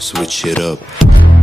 switch it up.